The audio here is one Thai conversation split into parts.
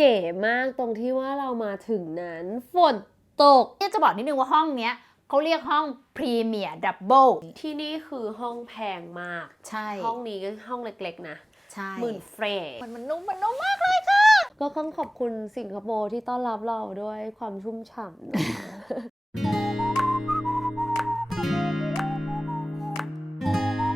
เก๋มากตรงที่ว่าเรามาถึงนั้น ฝนตกเนี่ยจะบอกนิดนึงว่าห้องเนี้ยเขาเรียกห้องพรีเมียร์ดับเบิลที่นี่คือห้องแพงมาก ใช่ ห้องนี้ก็ห้องเล็กๆนะ ใช่หมื่นเฟรชมันมันนุ่มมันนุ่มมากเลยค่ะ ก็ต้องขอบคุณสิงคโปร์ที่ต้อนรับเราด้วยความชุ่มฉ่ำ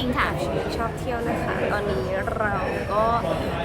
ริงค่ะชอบเที่ยวนะคะ ตอนนี้เราก็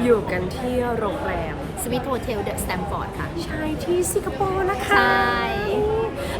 อยู่กันที่โรงแรม สวิตโฮเทลเดอะสแตมฟอร์ดค่ะ ใช่ที่สิงคโปร์นะคะ ใช่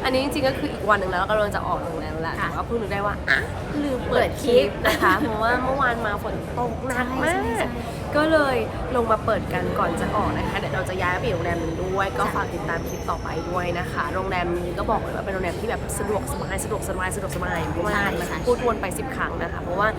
อันนี้จริงๆก็คืออีกวันหนึ่งแล้วเรากำลังจะออกโรงแรมแล้วค่ะแต่ว่าเพิ่งนึกได้ว่าอะลืมเปิเปิดดคคลิลิปปนะคะ เพราะว่าเมื่อวานมาฝนตกหนักมาใช่ใช่ใช่ กก็เลยลงมาเปิดกันก่อนจะออกนะคะเดี๋ยวเราจะย้ายไปอีกโรงแรมหนึงด้วย ก็ฝากติดตามคลิปต่อไปด้วยนะคะ โรงแรมนี้ก็บอกเลยว่าเป็นโรงแรมที่แบบสะดวกสบายสะดวกสบายสะดวกสบายมากๆนะคะพูดวนไป 10 ครั้งนะคะ เพราะว่า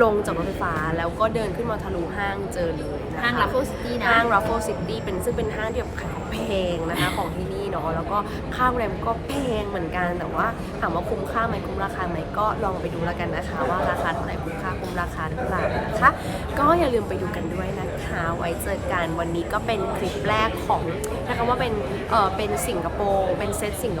ลงจากรถไฟฟ้าแล้วก็เดินขึ้นมาทะลุห้างเจอเลยนะคะ ห้างลัฟเฟิลซิตี้นะ ห้าง Raffles City เป็นซึ่งเป็นห้างที่แบบขายของแพงนะคะของที่นี่เนาะแล้วก็ค่าโรงแรมก็แพงเหมือนกัน แต่ว่าถามว่าคุ้มค่าไหมคุ้มราคาไหมก็ลองไปดูแล้วกันนะคะ ว่าราคาเท่าไหร่คุ้มค่าคุ้มราคาหรือเปล่านะคะก็อย่าลืมไปดูกันด้วยนะคะ ไว้เจอกันวันนี้ก็เป็นคลิปแรกของนะคะว่าเป็นเออเป็นสิงคโปร์เป็นเซตสิงค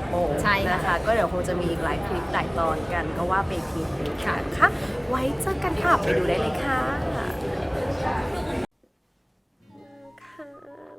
โปร์ใช่ค่ะ นะคะก็เดี๋ยวคงจะมีอีกหลายคลิปหลายตอนกันก็ว่าไปอีกทีนึงค่ะค่ะไว้เจอกันค่ะไปดูได้เลยค่ะค่ะ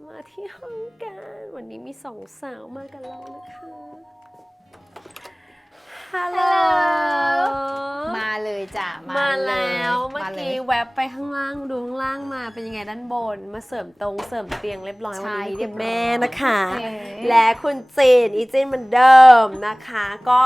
มาที่ห้องกัน วันนี้มีสองสาวมากับเรานะคะ ฮัลโหล มาเลยจ้ะมาแล้วยเมื่อมาลกี้ยแวบไปข้างล่างดูข้างล่างมาเป็นยังไงด้านบน มาเสริมตรงเสริมเตียงเรียบร้อยใช่วันนี้มีเรีคุยณบร้อยแม่นะคะเอ๊ะและคุณจีนอีจีนเหมือนเดิมนะคะ ก็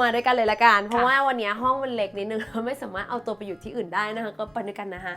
มาด้วยกันเลยละกัน เพราะว่าวันนี้ห้องมันเล็กนิดนึงเราไม่สามารถเอาตัวไปอยู่ที่อื่นได้นะคะ ก็ไปด้วยกันนะคะ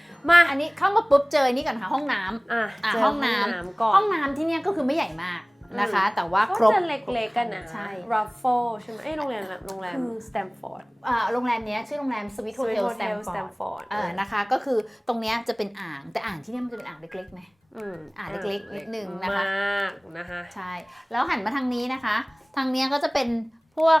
มาอันนี้เข้ามาปุ๊บเจอนี่ก่อนค่ะห้องน้ำอะอะเจอห้ห้อองงน้ำน้ำก่อนห้องน้ำที่เนี่ยก็คือไม่ใหญ่มากนะคะอืมแต่ว่าครก็บจะเล็กๆกันนะใช่รัฟเฟิลใช่ไหมเอ้ยโรงแรมโรงแรมคือสแตมฟอร์ดอ่าโรงแรมเนี้ยชื่อโรงแรมสวิตโฮเทลสแตมฟอร์ด Stamford เออนะคะก็คือตรงเนี้ยจะเป็นอ่างแต่อ่างที่เนี่ยมันจะเป็นอ่างเล็กๆไหมอืมอะเล็กๆนิดนึงนะคะมากนะคะใช่แล้วหันมาทางนี้นะคะ ทางเนี้ยก็จะเป็น พวก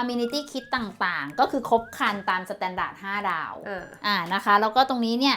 amenity kit ต่างๆ ก็คือครบครันตามสแตนดาร์ด5ดาวอ่าอ่านะคะ แล้วก็ตรงนี้เนี่ย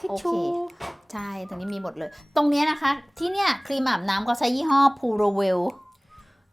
ทิชโอเคชู่ใช่ตรงนี้มีหมดเลย ตรงเนี้ยนะคะ ที่เนี่ยครีมอาบน้ำก็ใช้ยี่ห้อ Purell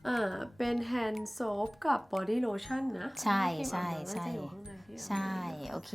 อ่า เป็นแฮนด์โซฟกับบอดี้โลชั่นนะใช่ที่ใช่แบบว่าใช่จะอยู่ข้างในที่ใช่ โอเค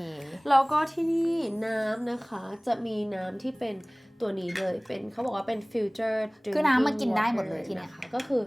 แล้วก็ที่นี่น้ำนะคะจะมีน้ำที่เป็นตัวนี้เลย เป็นเขาบอกว่าเป็นฟิลเตอร์คือน้ำมันกินได้หมดเลยที่เนี่ยคะก็คือ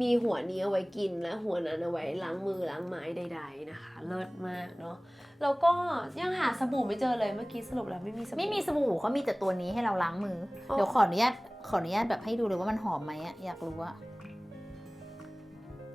มีหัวนี้เอาไว้กินและหัวนั้นเอาไว้ล้างมือล้างไม้ใดๆนะคะ เลิศมากเนาะแล้วก็ยังหาสบู่ไม่เจอเลยเมื่อกี้สรุปแล้วไม่มีสบู่ ไม่มีสบู่เขามีแต่ตัวนี้ให้เราล้างมืออ๋อเดี๋ยวขออนุญาตขออนุญาตแบบให้ดูเลยว่ามันหอมไหมอะอยากรู้อะ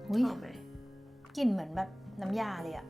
อุ้ยหอมไหมกลิ่นเหมือนแบบน้ำยาเลยอะ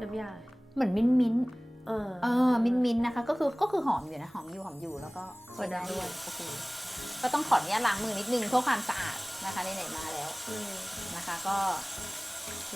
น้ำยาเหมือนมิ้นท์มิ้นท์เออเออมิ้นท์มิ้นท์นะคะ ก็คือก็คือหอมอยู่นะหอมอยู่หอมอยู่แล้วก็ใช้ได้ใช้ได้ด้วยโอเค ก็ต้องขออนุญาตล้างมือนิดนึงเพื่อความสะอาดนะคะไหนๆมาแล้วอืมนะคะ ก็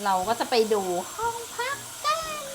เราก็จะไปดูห้องพักกัน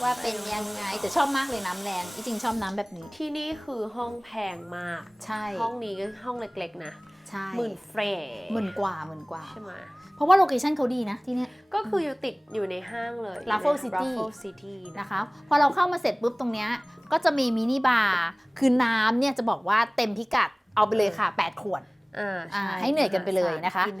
ว่าเป็นยังไงแต่ชอบมากเลยน้ำแรงจริงๆชอบน้ำแบบนี้ ที่นี่คือห้องแพงมาก ใช่ ห้องนี้ก็ห้องเล็กๆนะ ใช่หมื่นเฟรชหมื่นกว่าหมื่นกว่า ใช่ไหมเพราะว่าโลเคชั่นเขาดีนะที่เนี้ย ก็คืออยู่ติดอยู่ในห้างเลย Raffles อยู่ใน City Raffles City นะนะคะ พอเราเข้ามาเสร็จปุ๊บตรงเนี้ย ก็จะมีมินิบาร์ คือน้ำเนี่ยจะบอกว่าเต็มพิกัดเอาไปเลยค่ะ 8 ขวดอ่าอ่าช่ให้เหนื่อยกันไปเลยนะคะกิน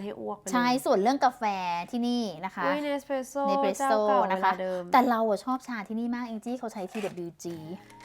ให้อ้วกไปเลยใช่ส่วนเรื่องกาแฟที่นี่นะคะอุ้ยเนสเปรสโซ่ Nespresso นะคะเดิมแต่เราอะชอบชาที่นี่มากเองจี้เขาใช้ TWG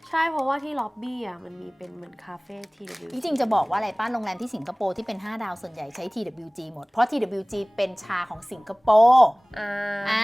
ใช่เพราะว่าที่ล็อบบี้อะมันมีเป็นเหมือนคาเฟ่ทีเดียวจริงๆจะบอกว่าอะไรป้าโรงแรมที่สิงคโปร์ที่เป็น 5 ดาวส่วนใหญ่ใช้ TWG หมด เพราะ TWG เป็นชาของสิงคโปร์อ่าอ่า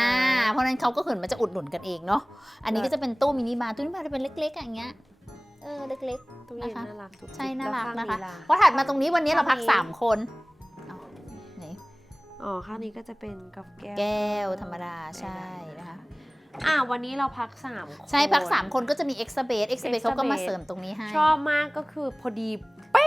เพราะฉะนั้นเขาก็เหินมันจะอุดหนุนกันเองเนาะอันนี้เลิก็ศจะเป็นตู้มินิบาร์ตู้มินิบาร์จะเป็นเล็กๆอะอย่างเงี้ยเออเล็กตู้เย็นนะคะน่ารักทุกๆใช่น่ารักแล้วนะคะข้างล่พอถัดมาตรงนี้วันนี้เราพักข้างนี้3คนเอาไหนอ๋อข้างนี้ก็จะเป็นกาแฟแก้วธรรมดาใช่นะคะ อ่าวันนี้เราพักสามคน ใช่พัก 3 คนก็จะมี extra bed extra bed Extra เขาก็มา bed เสริมตรงนี้ให้ ชอบมากก็คือพอดี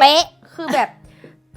เป๊ะ คือแบบ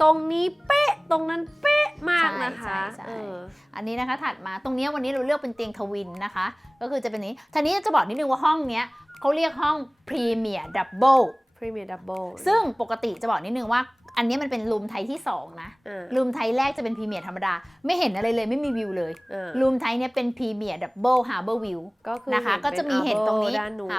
ตรงนี้เป๊ะ ตรงนั้นเป๊ะมากนะคะใช่ใช่ใช่ เออ อันนี้นะคะถัดมาตรงเนี้ยวันนี้เราเลือกเป็นเตียงทวินนะคะ ก็คือจะเป็นนี้ทีนี้จะบอกนิดนึงว่าห้องเนี้ยเขาเรียกห้อง Premier Double Premier Double ซึ่งปกติจะบอกนิดนึงว่า อันนี้มันเป็นรูมไทยที่ 2 นะอ่ารูมไทยแรกจะเป็นพรีเมียร์ธรรมดา ไม่เห็นอะไรเลยไม่มีวิวเลยอ่ารูมไทยเนี่ยเป็นพรีเมียร์ดับเบิลฮาร์เบอร์วิวก็คือนะคะ ก็จะมีเห็นตรงนี้ด้านนู้นฮา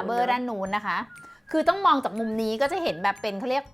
ร์เบอร์ด้านนู้นนะคะ คือต้องมองจากมุมนี้ก็จะเห็นแบบเป็นเขาเรียก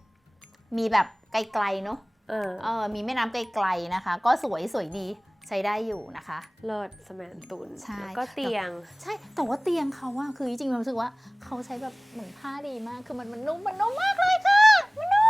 มีแบบไกลๆเนาะเออเออมีแม่น้ำไกลๆนะคะ ก็สวยสวยดีใช้ได้อยู่นะคะ เลิศสแมนตุนใช่แล้วก็เตียง ใช่ แต่ว่าเตียงเขาว่าคือจริงๆเรารู้สึกว่าเขาใช้แบบเหมือนผ้าดีมาก คือมันมันนุ่มมันนุ่มมากเลยค่ะเ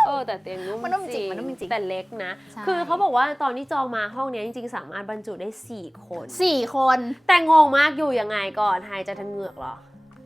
ออแต่เตียงนุ่มมันนุ่มจริงมันนุ่มจริงแต่เล็กนะ ใช่ คือเขาบอกว่าตอนที่จองมาห้องเนี้ยจริงๆ สามารถบรรจุได้ 4 คน สี่คนแต่งงมากอยู่ยังไงก่อนไฮจะทันเหงือกเหรอ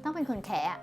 ต้องเป็นคนแขะ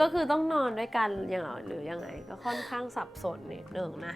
ก็คือต้องนอนด้วยกันอย่างเหรอหรือยังไงก็ค่อนข้างสับสนนิดหนึ่งนะ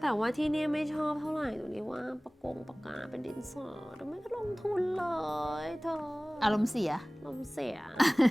แต่ว่าที่เนี่ยไม่ชอบเท่าไหร่ตรงนี้ว่าปากกงปากกาเป็นดินสอทำไมก็ลงทุนเลยเธออารมณ์เสีย ลมเสีย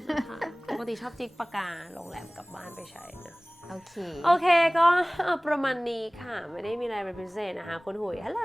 นะคะปกติชอบจิกปากกาโรงแรมกลับบ้านไปใช้นะ โอเค โอเคก็เอาประมาณนี้ค่ะ ไม่ได้มีอะไรเป็นพิเศษนะคะคุณหุยฮัลโหล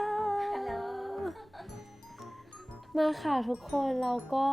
มาค่ะทุกคนเราก็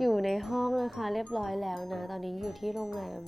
อยู่ในห้องนะคะเรียบร้อยแล้วนะ ตอนนี้อยู่ที่โรงแรม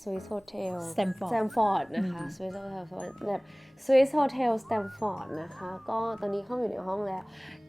Swiss Hotel Stamford สแตมฟอร์ดนะคะอืม Swiss Hotel แบบ Swiss Hotel Stamford นะคะ ก็ตอนนี้เข้ามาอยู่ในห้องแล้ว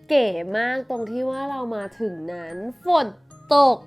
เก๋มากตรงที่ว่าเรามาถึงนั้นฝน ตก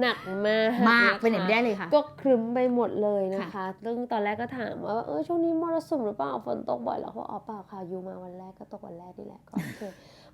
หนักมากมากะคะเป็นอย่างได้เลยค่ะ ก็ครึ้มไปหมดเลยนะคะ ซึ่งตอนแรกก็ถามว่าเออช่วงนี้มรสุมหรือเปล่าฝนตกบ่อยเหรอเขาบอกอ๋อเปล่าค่ะยูมาวันแรกก็ตกวันแรกนี่แหละก็โอเค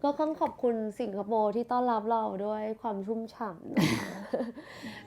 ก็ต้องขอบคุณสิงคโปร์ที่ต้อนรับเราด้วยความชุ่มฉ่ำนะคะ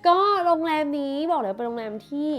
ก็โรงแรมนี้บอกเลยเป็นโรงแรมที่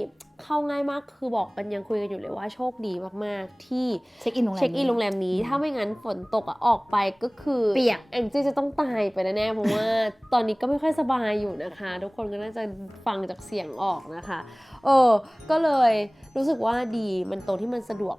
เข้าง่ายมากคือบอกกันยังคุยกันอยู่เลยว่าโชคดีมากๆ ที่เช็คอินโรงแรมเช็คอินโรงแรมนี้ ถ้าไม่งั้นฝนตกอะออกไปก็คือเปียกแองจี้จะต้องตายไปแน่ๆเพราะว่าตอนนี้ก็ไม่ค่อยสบายอยู่นะคะ ทุกคนก็น่าจะฟังจากเสียงออกนะคะ เออ ก็เลยรู้สึกว่าดีมันตรงที่มันสะดวก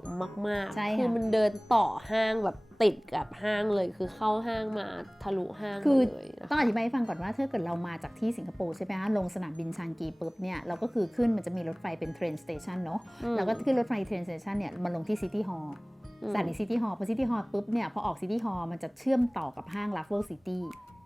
มากใช่ค่ะๆคือมันเดินต่อห้างแบบ ติดกับห้างเลยคือเข้าห้างมาทะลุห้างคือเลยนะต้องอธิบายให้ฟังก่อนว่าถ้าเกิดเรามาจากที่สิงคโปร์ใช่ไหมคะลงสนามบินชางกีปุ๊บเนี่ยเราก็คือขึ้นมันจะมีรถไฟเป็นเทรนสเตชันเนาะอืมเราก็ขึ้นรถไฟเทรนสเตชันเนี่ยมาลงที่ซิตี้ฮอลล์อืมสถานีซิตี้ฮอลล์พอซิตี้ฮอลล์ปุ๊บเนี่ยพอออกซิตี้ฮอลล์มันจะเชื่อมต่อกับห้างลาฟเฟิลซิตี้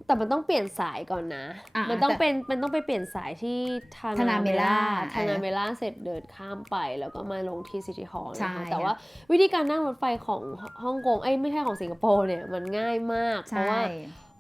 แต่มันต้องเปลี่ยนสายก่อนนะ อะมันต้องแต่เป็นมันต้องไปเปลี่ยนสายที่ทาทานานาเมเมล่าล่าทานาเออเมล่าเสร็จเดินข้ามไปแล้วก็มาลงที่ซิตี้ฮอลล์ใช่นะคะแต่ว่าวิธีการนั่งรถไฟของฮ่องกงเอ้ยไม่ใช่ของสิงคโปร์เนี่ยมันง่ายมาก เพใช่ราะว่า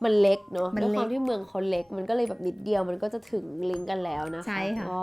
มันเล็กเนาะมันด้วยเล็กความที่เมืองเขาเล็ก มันก็เลยแบบนิดเดียวมันก็จะถึงลิงก์กันแล้วนะคะใช่ค่ะก็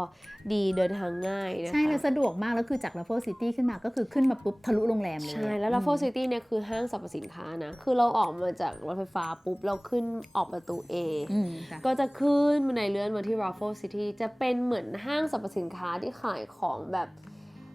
ดีเดินทางง่ายนะคะใช่แล้วสะดวกมากแล้วคือจากลาฟเฟิลซิตี้ขึ้นมาก็คือขึ้นมาปุ๊บทะลุโรงแรมเลย ใช่แล้ว Raffles City เนี่ยคือห้างสรรพสินค้านะ คือเราออกมาจากรถไฟฟ้าปุ๊บเราขึ้นออกประตู A อืมค่ะก็จะขึ้นบันไดเลื่อนมาที่ Raffles City จะเป็นเหมือนห้างสรรพสินค้าที่ขายของแบบ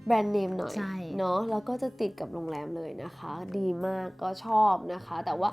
แบรนด์เนมหน่อยใช่เนาะแล้วก็จะติดกับโรงแรมเลยนะคะ ดีมากก็ชอบนะคะ แต่ว่า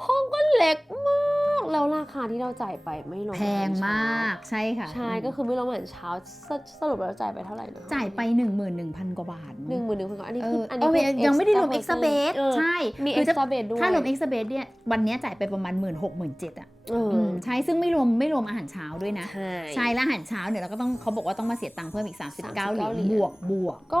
ห้องก็เล็กมาก แล้วราคาที่เราจ่ายไปไม่รวมแพงอาหารเช้มากใช่ค่ะใช่ก็คือไม่รวมอาหารเช้าสสรุปแล้วจ่ายไปเท่าไหร่นะจ่ายไป 11,000 กว่าบาทหนึ่งหมื่นหนึ่งพันกว่าอันนี้เอคือออันเอนี้อคือยังไม่ได้รวม extra extra bed เออใช่มีคือจะ extra bed ด้วยถ้ารวม extra bed เนี่ยวันเนี้ยจ่ายไปประมาณ 1 6 0 0 0 0 7อะเอออืมใช่ซึ่งไม่รวมไม่รวมอาหารเช้าด้วยนะใช่ใช่แล้วอาหารเช้าเนี่ยเราก็ต้องเขาบอกว่าต้องมาเสียตังค์เพิ่มอีก 39เหรียญเหรียญบวกบวกก็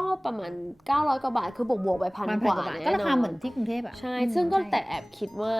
ประมาณ 900 กว่าบาทคือบวกบวกๆไปพันมันกพันว่ากว่าบาทแก็ราคาเหมือนที่กรุงเทพอะใช่อืมซึ่งก็ใช่แต่แอบคิดว่า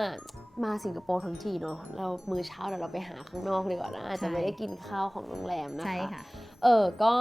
มาสิงคโปร์ทั้งทีเนาะเรามื้อเช้าเดี๋ยวเราไปหาข้างนอกดีกว่านะอาจจะไม่ได้กินข้าวของโรงแรมนะคะใช่ค่ะเออก็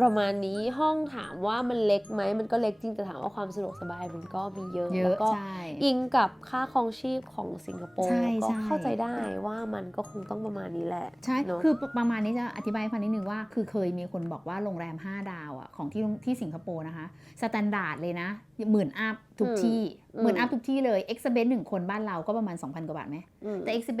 ประมาณนี้ห้องถามว่ามันเล็กไหมมันก็เล็กจริงแต่ถามว่าความสะดวกสบายมันก็มีเยอะเยแล้อะวก็ใช่อิงกับค่าครองชีพของสิงคโปร์ใช่ก็ใช่เข้าใจได้ว่ามันก็คงต้องประมาณนี้แหละใช่เนอะคือประมาณนี้จะอธิบายให้ฟังนิดนึงว่า คือเคยมีคนบอกว่าโรงแรม 5 ดาวอะของที่ที่สิงคโปร์นะคะสแตนดาร์ดเลยนะหมื่นอัพทุกที่อืม หมื่นอัพทุกที่เลยเอ็กซ์เบสหนึ่งคนบ้านเราก็ประมาณ 2,000 กว่าบาทไหมอืมแต่เอ็กซ์เบ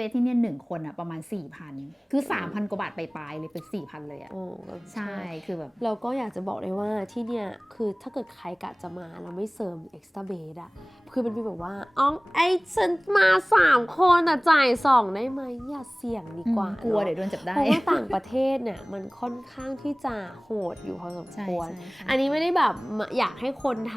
สที่เนี่ยหนึ่งคนอะประมาณ 4,000 คือ 3,000 กว่าบาทไปปลายๆเลยเป็น 4,000 เลยอะโอ้ก็ใช่คือแบบ เราก็อยากจะบอกเลยว่าที่เนี่ยคือถ้าเกิดใครกะจะมาเราไม่เสริมเอ็กซ์ต a ้าเบดอะคือเป็นฟีลแบบว่าอ๋อไอฉันมาสามคนอะจ่ายสองได้ไหมอย่าเสี่ยงดีกว่ากลัวเนอะเดี๋ยวโดนจับได้เพราะว่าต่างประเทศเนี่ยมันค่อนข้างที่จะโหดอยู่พอสมใช่ควรใช่ใช่อันนี้ไม่ได้แบบอยากให้คนท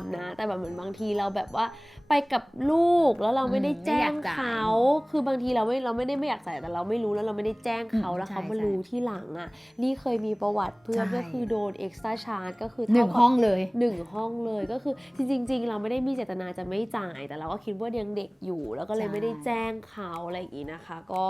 ำนะ แต่แบบเหมือนบางทีเราแบบว่าไปกับลูกแล้วเราไม่ได้แจ้งเขา คือบางทีเราไม่เราไม่ได้ไม่อยากจ่ายแต่เราไม่รู้แล้วเราไม่ได้แจ้งเขาอืมแล้วเขาใช่มาใช่รู้ที่หลังอะ นี่เคยมีประวัติเพื่อนใช่ก็คือโดนเอ็กซ์ตร้าชาร์จก็คือหนึ่งเท่ากับห้องเลยหนึ่งห้องเลยก็คือจริง ๆ เราไม่ได้มีเจตนาจะไม่จ่าย แต่เราก็คิดว่ายังเด็กอยู่ แล้วก็เลยใช่ไม่ได้แจ้งเขาอะไรอย่างนี้นะคะ ก็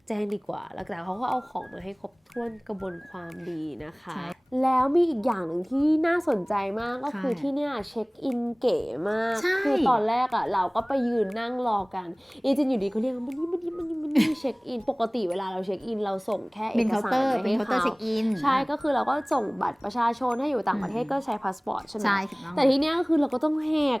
แจ้งดีกว่า แล้วแต่เขาก็เอาของมาให้ครบถ้วนกระบวนความดีนะคะใช่แล้วมีอีกอย่างหนึ่งที่น่าสนใจมากก็คือใช่ที่เนี่ยเช็คอินเก๋มากใช่คือตอนแรกอะเราก็ไปยืนนั่งรอกันอีจินอยู่ดีเขาเรียกว่ามันนี่มันนี่มันนี่มันนี่เช็คอินปกติเวลาเราเช็คอินเราส่งแค่เอเป็นกเคาน์สาเตอรร์ไปเป็นให้เคาน์เตอร์เขาเช็คอินใช่ก็คือเราก็ส่งบัตรประชาชนให้อยู่ต่างประเทศอืมก็ใช้พาสปอร์ตใช่ไหมใช่ถูกต้องแต่ที่เนี้ยก็คือเราก็ต้องแหก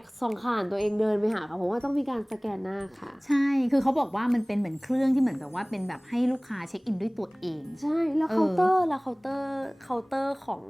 สองขานตัวเองเดินไปหาเขาเพราะว่าต้องมีการสแกนหน้าค่ะ ใช่คือเขาบอกว่ามันเป็นเหมือนเครื่องที่เหมือนกับว่าเป็นแบบให้ลูกค้าเช็คอินด้วยตัวเอง ใช่แล้วเออเคาน์เตอร์แล้วเคาน์เตอร์เคาน์เตอร์ของ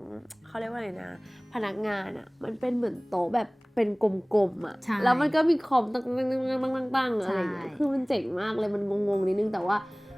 เขาเรียกว่าอะไรนะ พนักงานอะมันเป็นเหมือนโต๊ะแบบเป็นกลมๆอะใช่แล้วมันก็มีคอมตั้งตั้งตั้งตั้งตั้งตั้งอะไรอย่างเงี้ยใช่ คือมันเจ๋งมากเลยมันงงๆนิดนึงแต่ว่า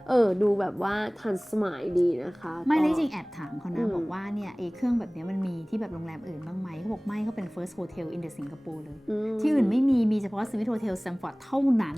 เออดูแบบว่าทันสมัยดีนะคะไม่ก็เลยจริงแอบถามเขาอืนะม บอกว่าเนี่ยไอ้เครื่องแบบเนี้ยมันมีที่แบบโรงแรมอื่นบ้างไหมเขาบอกไม่เขาเป็น first hotel in the Singapore เลย ม ที่อื่นไม่มี มีเฉพาะสวิตโฮเทลแซมฟอร์ดเท่านั้น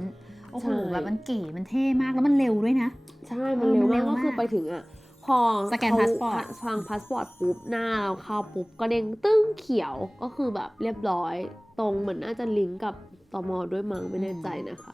โอ้โห ใช่ แบบมันเก๋ มันเท่มาก แล้วมันเร็วด้วยนะ ใช่ มันเร็วเออมันเร็มากวก็คือมาก ไปถึงอะ พอสแกนเขพาสปอร์ตฟังพาสปอร์ตปุ๊บหน้าเราเข้าปุ๊บก็เด้งตึ้งเขียวก็คือแบบเรียบร้อย ตรงเหมือนน่าจะลิงก์กับตมด้วยมั้งไม่แน่ใจนะคะ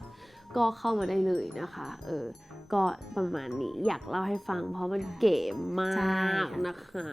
ก็เข้ามาได้เลยนะคะเออก็ประมาณนี้อยากเล่าให้ฟังเพราะมันเก๋มใช่ากค่ะนะคะ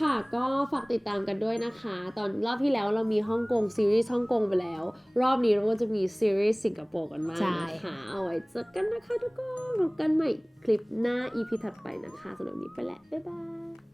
ค่ะก็ฝากติดตามกันด้วยนะคะ ตอนรอบที่แล้วเรามีฮ่องกงซีรีส์ฮ่องกงไปแล้ว รอบนี้เราก็จะมีซีรีส์สิงคโปร์กันบ้างใช่นะคะเอาไว้เจอกันนะคะทุกคนพบกันใหม่คลิปหน้า EP ถัดไปนะคะสำหรับวันนี้ไปแล้วบ๊ายบาย